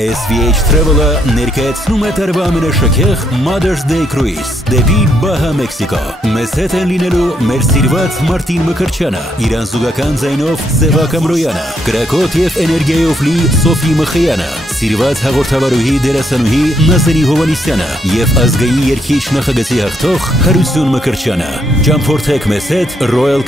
SVH Travel-ը ներկայացնում է տարվա ամենաշքեղ Mother's Day Cruise դեպի Բահա Մեքսիկո։ Մեզ հետ են լինելու մեր սիրված Մարտին Մկրչյանը, իրան զուգական ձայնով Սևակ Ամրոյանը, Կրակոտ եւ էներգիայով լի Սոֆի Մխյանը, սիրված հաղորդավարուհի դերասանուհի Նազարի Հովանիսյանը եւ ազգային երգիչ նախագծի հաղթող Հարություն Մկրչյանը։ Ճամփորդեք մեզ հետ Royal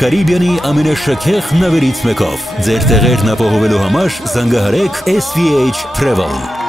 Caribbean-ի ամենաշքեղ նավերից մեկով։ Ձեր տեղերն ապահովելու համար զանգահարեք SVH Travel